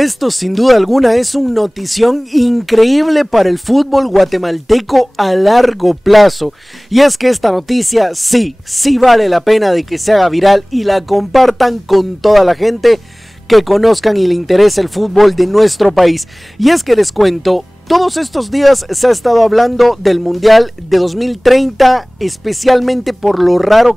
Esto sin duda alguna es una notición increíble para el fútbol guatemalteco a largo plazo. Y es que esta noticia sí, sí vale la pena de que se haga viral y la compartan con toda la gente que conozcan y le interese el fútbol de nuestro país. Y es que les cuento, todos estos días se ha estado hablando del Mundial de 2030, especialmente por lo raro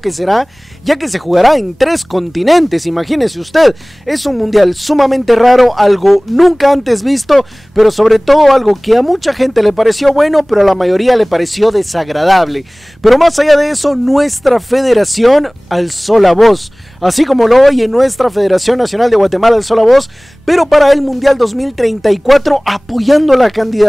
que será, ya que se jugará en tres continentes, imagínese usted. Es un Mundial sumamente raro, algo nunca antes visto, pero sobre todo algo que a mucha gente le pareció bueno, pero a la mayoría le pareció desagradable. Pero más allá de eso, nuestra federación alzó la voz, así como lo oye nuestra Federación Nacional de Guatemala alzó la voz, pero para el Mundial 2034 apoyando la candidatura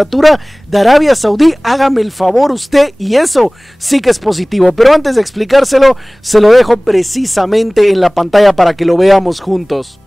de Arabia Saudí, hágame el favor usted y eso sí que es positivo. Pero antes de explicárselo, se lo dejo precisamente en la pantalla para que lo veamos juntos.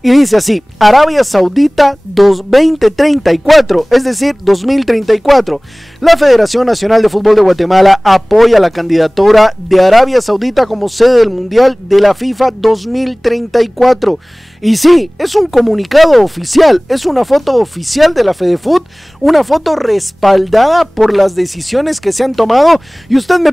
Y dice así, Arabia Saudita 2034, es decir, 2034. La Federación Nacional de Fútbol de Guatemala apoya la candidatura de Arabia Saudita como sede del Mundial de la FIFA 2034. Y sí, es un comunicado oficial, es una foto oficial de la FedeFoot, una foto respaldada por las decisiones que se han tomado. Y usted me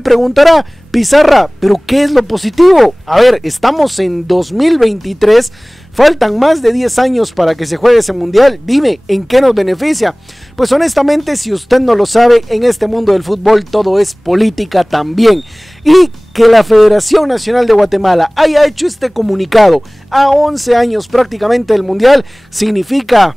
preguntará, Pizarra, ¿pero qué es lo positivo? A ver, estamos en 2023 Faltan más de 10 años para que se juegue ese mundial. Dime, ¿en qué nos beneficia? Pues honestamente, si usted no lo sabe, en este mundo del fútbol todo es política también. Y que la Federación Nacional de Guatemala haya hecho este comunicado a 11 años prácticamente del mundial significa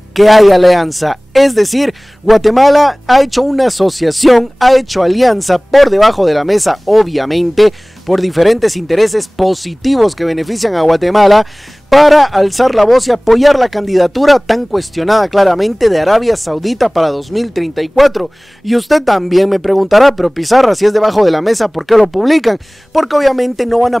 que hay alianza. Es decir, Guatemala ha hecho una asociación, ha hecho alianza por debajo de la mesa, obviamente, por diferentes intereses positivos que benefician a Guatemala, para alzar la voz y apoyar la candidatura tan cuestionada claramente de Arabia Saudita para 2034. Y usted también me preguntará, pero Pizarra, si es debajo de la mesa, ¿por qué lo publican? Porque obviamente no van a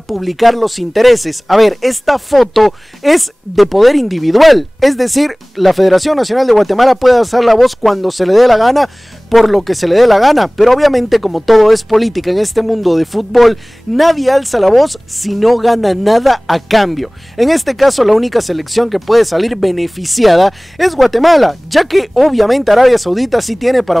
publicar los intereses. A ver, esta foto es de poder individual, es decir, la Federación Nacional de Guatemala puede alzar la voz cuando se le dé la gana, por lo que se le dé la gana, pero obviamente como todo es política en este mundo de fútbol, nadie alza la voz si no gana nada a cambio. En este caso la única selección que puede salir beneficiada es Guatemala, ya que obviamente Arabia Saudita sí tiene para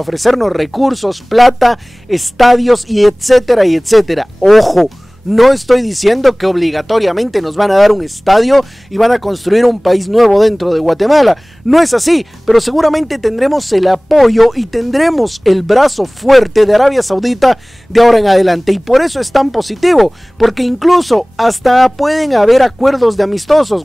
ofrecernos recursos, plata, estadios y etcétera y etcétera. Ojo, no estoy diciendo que obligatoriamente nos van a dar un estadio y van a construir un país nuevo dentro de Guatemala. No es así, pero seguramente tendremos el apoyo y tendremos el brazo fuerte de Arabia Saudita de ahora en adelante. Y por eso es tan positivo, porque incluso hasta pueden haber acuerdos de amistosos.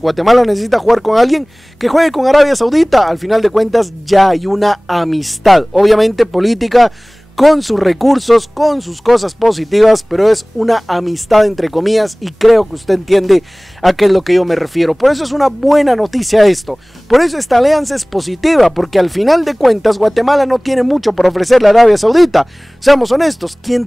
Guatemala necesita jugar con alguien que juegue con Arabia Saudita. Al final de cuentas ya hay una amistad, obviamente política con sus recursos, con sus cosas positivas, pero es una amistad entre comillas y creo que usted entiende a qué es lo que yo me refiero. Por eso es una buena noticia esto. Por eso esta alianza es positiva, porque al final de cuentas Guatemala no tiene mucho para ofrecerle a Arabia Saudita. Seamos honestos, quien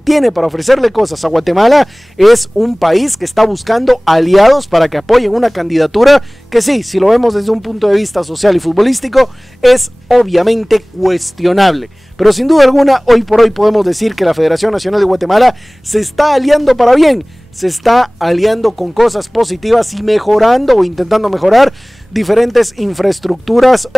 tiene para ofrecerle cosas a Guatemala es un país que está buscando aliados para que apoyen una candidatura que sí, si lo vemos desde un punto de vista social y futbolístico, es obviamente cuestionable. Pero sin duda alguna, hoy por hoy podemos decir que la Federación Nacional de Guatemala se está aliando para bien, se está aliando con cosas positivas y mejorando o intentando mejorar diferentes infraestructuras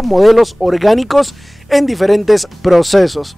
o modelos orgánicos en diferentes procesos.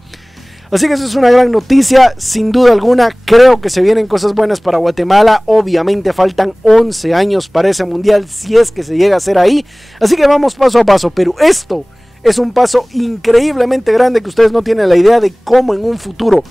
Así que eso es una gran noticia, sin duda alguna, creo que se vienen cosas buenas para Guatemala, obviamente faltan 11 años para ese mundial si es que se llega a hacer ahí, así que vamos paso a paso, pero esto es un paso increíblemente grande que ustedes no tienen la idea de cómo en un futuro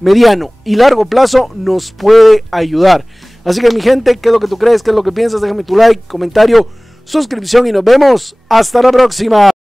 mediano y largo plazo nos puede ayudar. Así que mi gente, ¿qué es lo que tú crees? ¿Qué es lo que piensas? Déjame tu like, comentario, suscripción y nos vemos. Hasta la próxima.